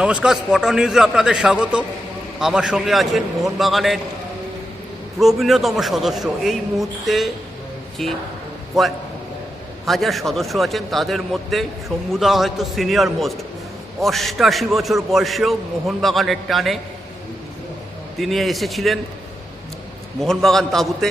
নমস্কার স্পটন নিউজে আপনাদের স্বাগত। আমার সঙ্গে আছেন মোহনবাগানের প্রবীণতম সদস্য। এই মুহূর্তে যে কয়েক হাজার সদস্য আছেন, তাদের মধ্যে শম্ভুদা হয়তো সিনিয়র মোস্ট অষ্টাশি বছর বয়সেও মোহনবাগানের টানে তিনি এসেছিলেন মোহনবাগান তাঁবুতে।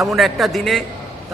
এমন একটা দিনে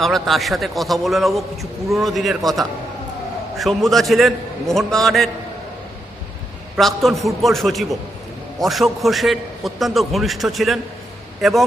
আমরা তার সাথে কথা বলে নেব, কিছু পুরনো দিনের কথা। শম্ভুদা ছিলেন মোহনবাগানের প্রাক্তন ফুটবল সচিবও। অশোক ঘোষের অত্যন্ত ঘনিষ্ঠ ছিলেন এবং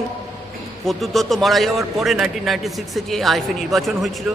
প্রদ্যুৎ মারা যাওয়ার পরে নাইনটিন নাইনটি সিক্সে যে আইএফএ নির্বাচন হয়েছিল,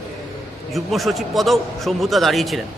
যুগ্ম সচিব পদেও শম্ভুদা দাঁড়িয়েছিলেন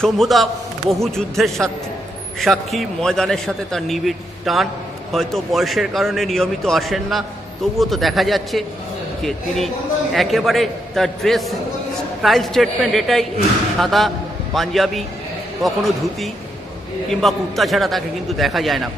শম্ভুদা বহু যুদ্ধের সাক্ষী সাক্ষী, ময়দানের সাথে তার নিবিড় টান, হয়তো বয়সের কারণে নিয়মিত আসেন না, তবুও তো দেখা যাচ্ছে যে তিনি একেবারে তার ড্রেস স্টাইল স্টেটমেন্ট এটাই সাদা পাঞ্জাবি, কখনো ধুতি কিংবা কুর্তা ছাড়া তাকে কিন্তু দেখা যায় না।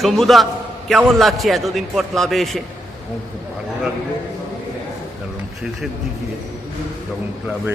শম্ভুদা, কেমন লাগছে এতদিন পর ক্লাবে এসে? খুব ভালো লাগল। কারণ শেষের দিকে যখন ক্লাবে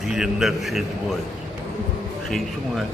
ধীরেন্দার শেষ বয়স সেই সময়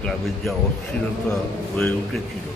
ক্লাবের যা অস্থিরতা হয়ে উঠেছিল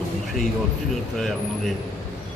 এবং সেই অস্থিরতায় আমাদের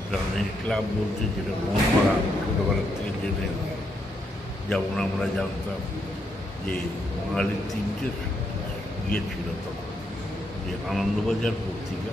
গ্রামের ক্লাব বলতে যেটা মনমারা ছোটোবেলার থেকে জেনে। যেমন আমরা জানতাম। যে বাঙালির তিনটে ইয়ে ছিল তখন, যে আনন্দবাজার পত্রিকা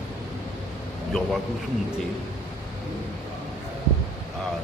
জবা কুসুমতে আর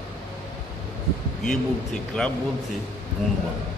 ইয়ে বলতে, ক্লাব বলতে মোহনবাগান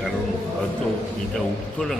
কারণ হয়তো এটা উঠতো না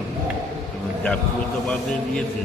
কারণ জাতীয়তাবাদের ইয়েতে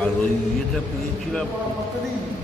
আর ওই ইয়েটা পেয়েছিলাম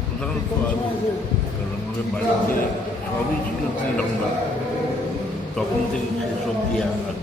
প্রধানত আর কারণ আমাদের বাড়িতে সবই ছিল তখন থেকে সেসব দিয়ে আজ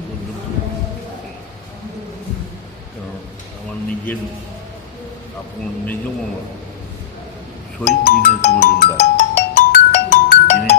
আমার নিজের আপন মেজ মামা শহীদ দিনেশ মজুমদার যিনি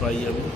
পাই আমি,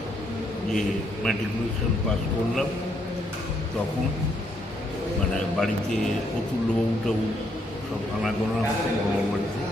যে ম্যাট্রিকুলেশন পাস করলাম, তখন মানে বাড়িতে অতুল্যবাবুটাবু সব আনাগোনা হতো বাবার বাড়িতে।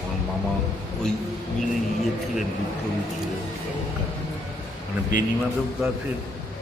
আমার মামা ওই যিনি ইয়ে ছিলেন বিপ্লবী ছিলেন মানে বেনিমাধব দাসের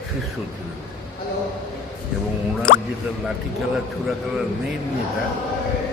শিষ্য ছিলেন। এবং ওনার যেটা লাঠি খেলা, ছোড়া খেলার মেন ইয়েটা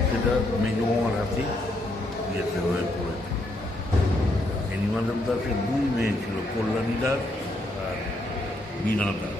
সেটা মেজমামার হাতে ইয়েতে হয়ে পড়েছে এনিমাদম দাসের দুই মেয়ে ছিল, কল্যাণী দাস আর বীণা দাস।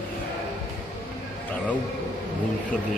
তারাও ভবিষ্যতে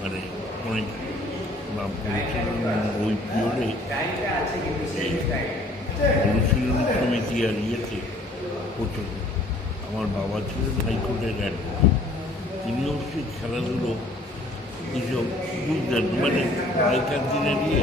মানে অনেক নাম করেছিলেন ওই পিরিয়ডে অনুশীলনী সমিতি আর ইয়েতে প্রচুর আমার বাবা ছিলেন হাইকোর্টের অ্যাডভোকেট। তিনি অবশ্যই খেলাধুলো বুঝতেন। মানে আগেকার দিনে নিয়ে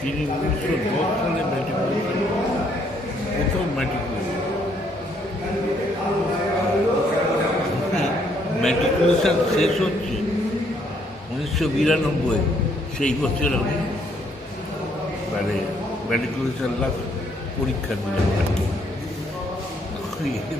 তিনি উনিশশো দশ সালে ম্যাট্রিকুলেশন ম্যাট্রিকুলেশন শেষ হচ্ছে উনিশশো বিরানব্বই, সেই বছর আমি মানে ম্যাট্রিকুলেশন লাস্ট পরীক্ষা দিলাম।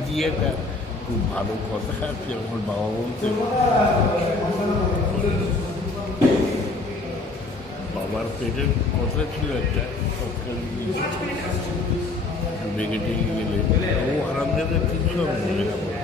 দিয়ে একটা খুব ভালো কথা আছে, আমার বাবা বলতে বাবার পেটের কথা ছিল একটা সরকারি বেগে গেলে ও আরামদায়ক কিছু লেখাপড়া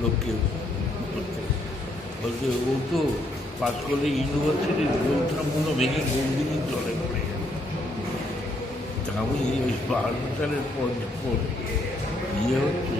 লোককে। করতে বলতে ও তো পাস করলে ইউনিভার্সিটির বইখানগুলো ভেঙে গম্ভীর জলে পড়ে আমি ওই বাহান্ন সালের পর যখন ইয়ে হচ্ছে,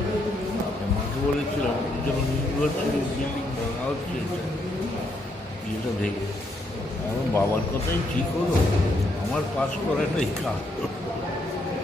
মাকে বলেছিলাম, যখন ইউনিভার্সিটির বিল্ডিং ভাঙা হচ্ছে, ইয়েটা ভেঙে। আমার বাবার কথাই ঠিক হলো, আমার পাস করাটাই কাজ।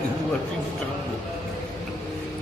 ইউনিভার্সিটি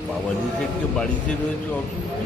বাবা যেদিকে বাড়িতে রয়েছে অসুস্থ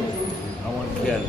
আমার খেয়াল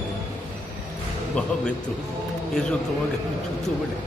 বাবা তো এসো তোমাকে আমি ছুতো বেড়ে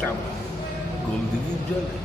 চাপ গোলদিঘির জলে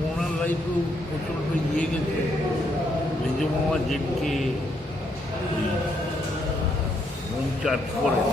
ওনার লাইফেও প্রচণ্ড ইয়ে গেছে মেজ মামা জেটকে হোম চার্জ করেন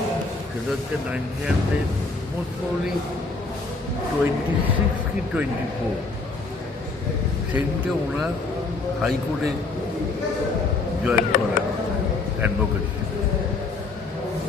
সেটা হচ্ছে nineteen hundred most probably twenty six কি টোয়েন্টি ফোর সেদিনকে ওনার হাইকোর্টে জয়েন করার অ্যাডভোকেট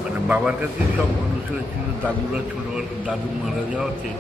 মানে বাবার কাছে সব মানুষ হয়েছিল, দাদুরা ছোটোবেলা, দাদু মারা যাওয়াতে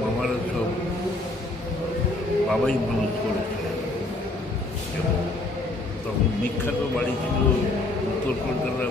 মামারা সব বাবাই মানুষ করেছিল এবং তখন বিখ্যাত বাড়ি ছিল উত্তর কলকাতার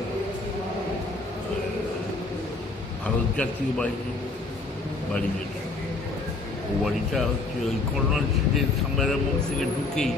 ভারত জাতীয় বাড়িতে বাড়ি যেটা। ও বাড়িটা হচ্ছে ওই কর্নাল স্ট্রিটের মোড় থেকে ঢুকেই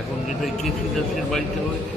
এখন যেটা কেসি দাসের বাড়িটা হয়েছে।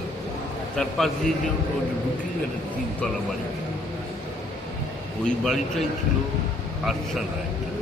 তার পাশ দিয়ে যে ওটা ঢুকেই একটা তিনতলা বাড়িটা ওই বাড়িটাই ছিল আশ্বাস একটা।